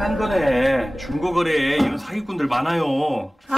한거래 중고거래에 이런 사기꾼들 많아요 아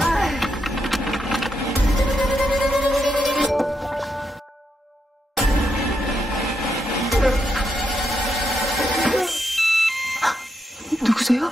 누구세요?